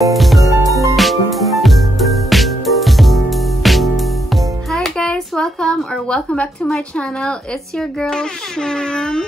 Hi guys! Welcome or welcome back to my channel. It's your girl, Sham.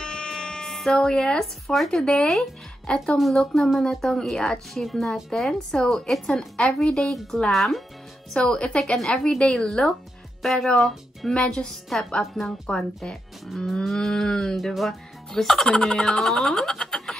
So yes, for today, etong look naman na tong i-achieve natin. So it's an everyday glam. So it's like an everyday look, pero medyo step up ng konti. Mmm, di ba? Gusto niyo?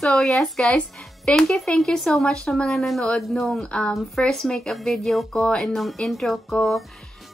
So yes guys, Thank you, thank you so much na mga nanood nung um, first makeup video ko and nung intro ko.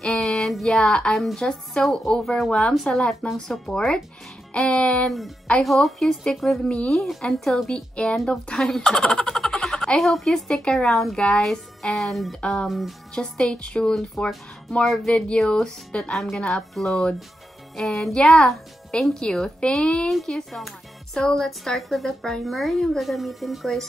And yeah, I'm just so overwhelmed sa lahat ng support. And I hope you stick with me until the end of time I hope you stick around guys and um, just stay tuned for more videos that I'm gonna upload. And yeah, thank you. Thank you so much. So, let's start with the primer. Yung gagamitin ko is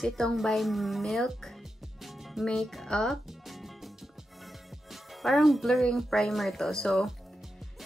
itong by Milk Makeup. Parang blurring primer to. So,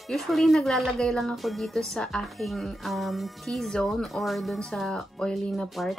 usually naglalagay lang ako dito sa aking um, T-zone or dun sa oily na part.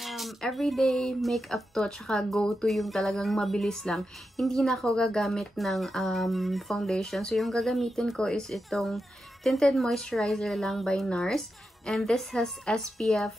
Um, everyday makeup to, tsaka go-to yung talagang mabilis lang. Hindi na ako gagamit ng um, foundation. So, yung gagamitin ko is itong Tinted Moisturizer lang by NARS. And this has SPF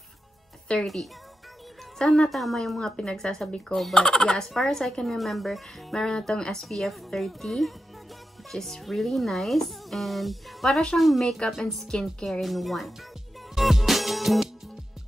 30. Sana tama yung mga pinagsasabi ko. But yeah, as far as I can remember, meron na tong SPF 30. Which is really nice. And para siyang makeup and skincare in one.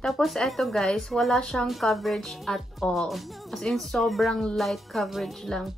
Tapos eto guys, wala siyang coverage at all. As in, sobrang light coverage lang.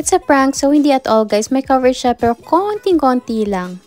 It's a prank, so hindi at all guys. May coverage siya, pero konting-konti lang.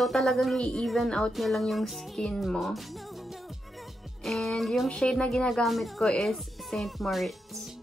So, talagang i-even out niya lang yung skin mo. And yung shade na ginagamit ko is St. Moritz.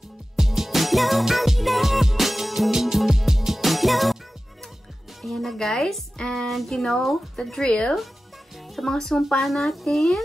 Ayan na guys. And you know, the drill. Sa mga sumpa natin,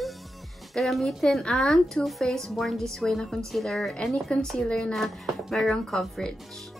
gagamitin ang Too Faced Born This Way na concealer. Any concealer na mayroong coverage.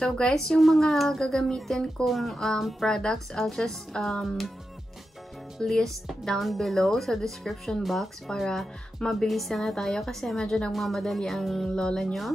So guys, yung mga gagamitin kong um, products, I'll just um, list down below sa description box para mabilis na tayo kasi medyo nagmamadali ang lola nyo.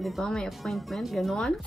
Di ba? May appointment. Ganon.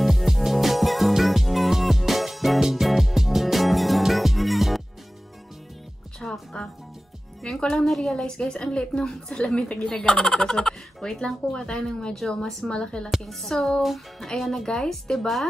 ngayon ko lang na-realize guys, ang late ng salamin na ginagamit ko. So, wait lang kuha tayo ng medyo mas malaki-laking. So, ayan na guys, ba diba?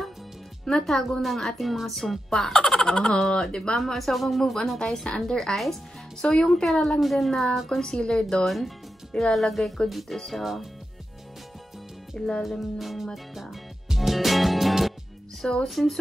Natago na ang ating mga sumpa. Oh, ba diba? So, mag-move on na tayo sa under eyes. So, yung tira lang din na concealer doon, ilalagay ko dito sa ilalim ng mata. So, since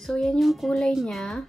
So, yan yung kulay niya.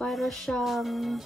Para siyang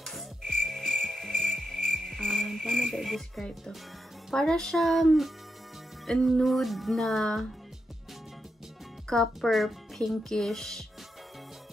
um, paano ba i-describe to? Para siyang nude na copper pinkish.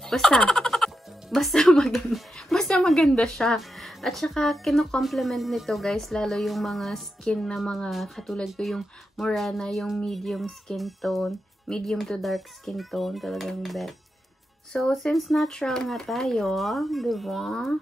Basta, basta maganda. Basta maganda siya. At saka, kino-complement nito guys, lalo yung mga skin na mga, katulad ko yung Morana, yung medium skin tone, medium to dark skin tone, talagang bet. So, since natural nga tayo, di ba?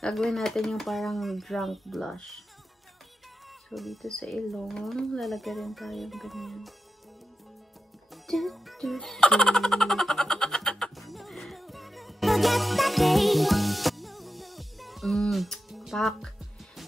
Gagawin natin yung parang drunk blush. So, dito sa ilong, lalagay rin tayo ganyan. Du. Mm, pak.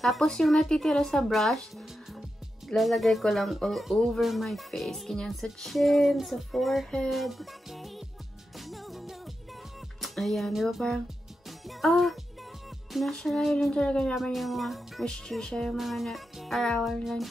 Tapos yung natitira sa brush, lalagay ko lang all over my face. Ganyan sa chin, sa forehead. Ayan, di ba parang, ah, nasa layo lang talaga naman yung mga mischicha, yung mga na-arawan lang.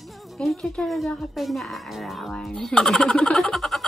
Ganito talaga kapag na-aarawan.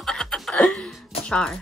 Char.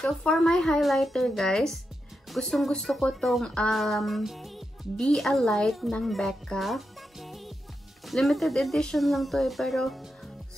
So, for my highlighter, guys, Gustong gusto ko tong um, Be a Light ng Becca. Limited edition lang to eh, pero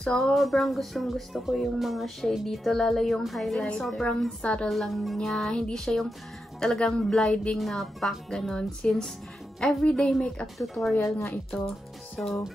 sobrang gustong gusto ko yung mga shade dito, lalo yung highlighter. Sobrang subtle lang niya. Hindi siya yung talagang blinding na pack ganon. Since everyday makeup tutorial nga ito. So,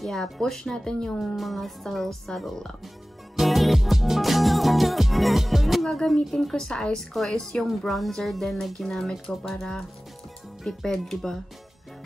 yeah, push natin yung mga subtle-subtle lang. Yung gagamitin ko sa eyes ko is yung bronzer din na ginamit ko para tipid, di ba?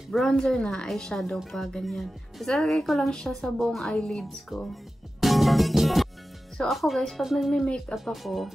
Bronzer na, eyeshadow pa, ganyan. Tapos lagay ko lang siya sa buong eyelids ko. So ako guys, pag nagme-makeup ako,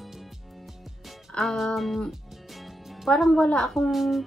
um, parang wala akong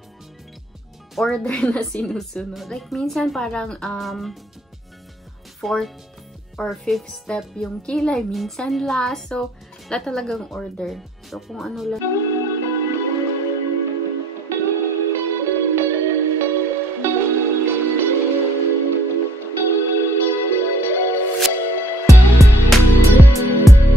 order na sinusunod. Like, minsan parang, um, fourth or fifth step yung kilay, minsan last. So, wala talagang order. So, kung ano lang...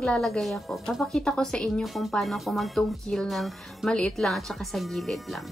maglalagay ako. Papakita ko sa inyo kung paano ako magtungkil ng maliit lang at saka sa gilid lang.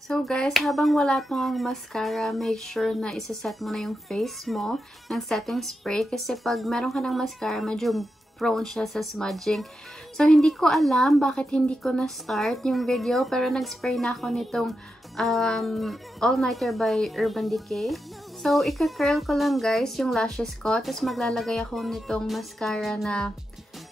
So guys, habang wala pang mascara, make sure na isa-set mo na yung face mo ng setting spray. Kasi pag meron ka ng mascara, medyo prone siya sa smudging. So, hindi ko alam bakit hindi ko na-start yung video. Pero nag-spray na ako nitong um, All Nighter by Urban Decay. So, ika-curl ko lang guys yung lashes ko. Tapos maglalagay ako nitong mascara na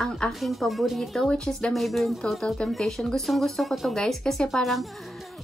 ang aking paborito, which is the Maybelline Total Temptation. Gustong gusto ko to guys kasi parang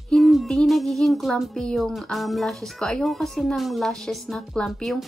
hindi nagiging clumpy yung um, lashes ko. Ayoko kasi ng lashes na clumpy. Yung,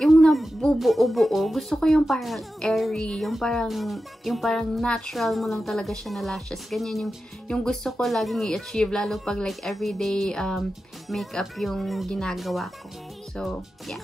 yung nabubuo-buo. Gusto ko yung parang airy. Yung parang, yung parang natural mo lang talaga siya na lashes. Ganyan yung, yung gusto ko laging i-achieve. Lalo pag like everyday um, makeup yung ginagawa ko. So, yeah.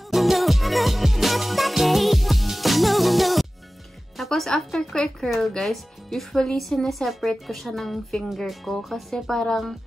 Tapos, after ko i-curl, guys, usually sineseparate ko siya ng finger ko. Kasi parang,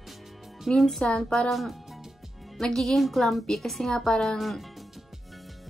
minsan parang nagiging clumpy kasi nga parang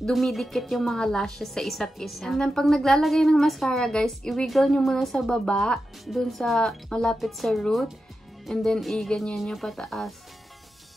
dumidikit yung mga lashes sa isa't isa. And then, pag naglalagay ng mascara, guys, i-wiggle nyo muna sa baba, dun sa malapit sa root, and then i-ganyan nyo pataas.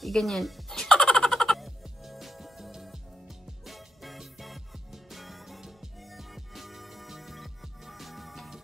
I-ganyan.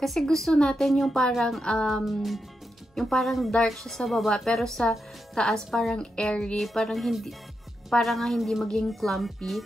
Kasi gusto natin yung parang um, yung parang dark siya sa baba, pero sa taas parang airy, parang hindi, parang nga hindi maging clumpy.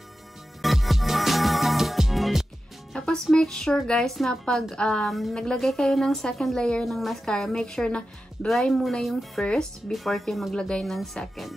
Tapos, make sure guys na pag um, naglagay kayo ng second layer ng mascara, make sure na dry muna yung first before kayo maglagay ng second.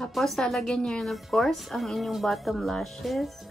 Tapos, talagyan nyo yun of course ang inyong bottom lashes.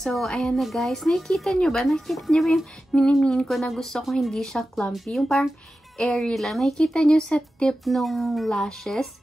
So, ayan na guys. Nakikita nyo ba? Nakikita nyo ba yung minimin ko na gusto ko hindi siya clumpy? Yung parang airy lang. Nakikita nyo sa tip ng lashes?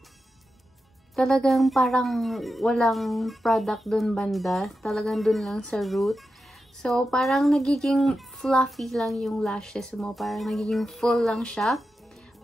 Talagang parang walang product dun banda. Talagang dun lang sa root. So, parang nagiging fluffy lang yung lashes mo. Parang nagiging full lang siya.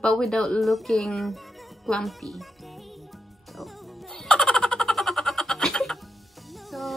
But without looking clumpy.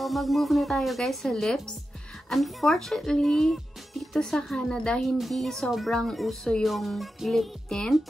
Mag-move na tayo guys sa lips. Unfortunately, dito sa Canada, hindi sobrang uso yung lip tint.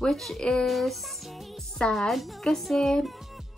Which is sad kasi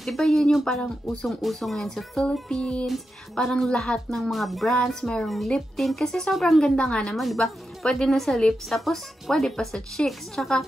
di ba yun yung parang usong-uso ngayon sa Philippines? Parang lahat ng mga brands mayroong lip tint. Kasi sobrang ganda nga naman, di ba? Pwede na sa lips, tapos pwede pa sa cheeks. Tsaka,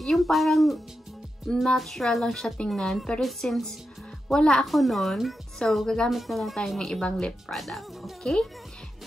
yung parang natural lang siya tingnan. Pero since wala ako nun, so gagamit na lang tayo ng ibang lip product. Okay?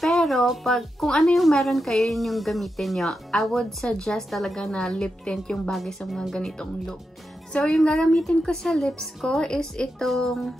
Pero, pag, kung ano yung meron kayo, yun yung gamitin nyo. I would suggest talaga na lip tint yung bagay sa mga ganitong look. So, yung gagamitin ko sa lips ko is itong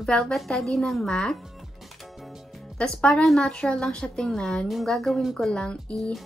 Velvet Teddy ng MAC. Tapos, para natural lang siya tingnan, yung gagawin ko lang, i-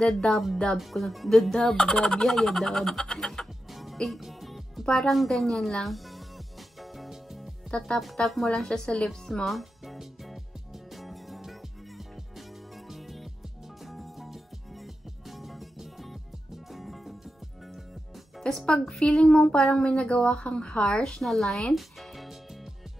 the dub-dub ko lang. The dub-dub. Yeah, yeah, dub. I- parang ganyan lang. Tatap-tap mo lang siya sa lips mo. Tapos pag feeling mo parang may nagawa kang harsh na line,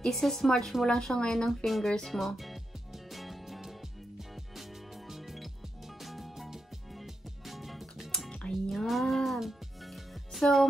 isa-smudge mo lang siya ngayon ng fingers mo.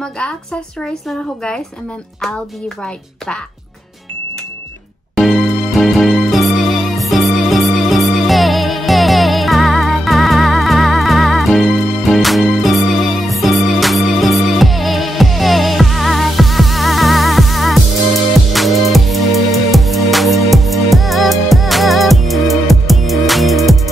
Mag-accessorize lang ako guys and then I'll be right back.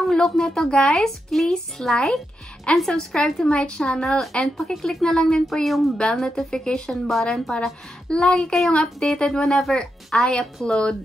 itong look na to guys, please like and subscribe to my channel and pakiclick na lang din po yung bell notification button para lagi kayong updated whenever I upload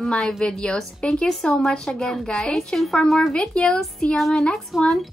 my videos. Thank you so much again guys. Stay tuned for more videos. See you on my next one.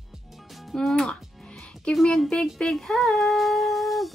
Give me a big, big hug!